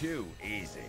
Too easy.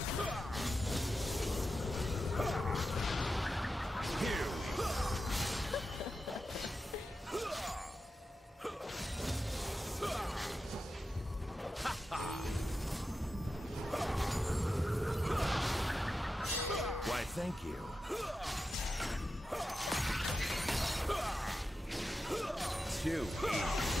Too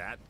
that.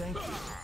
thank you.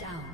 down.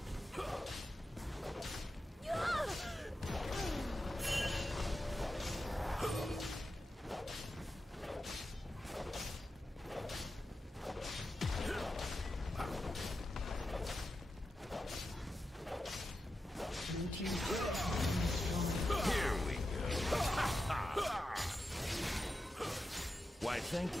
Thank you.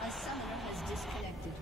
A summoner has disconnected.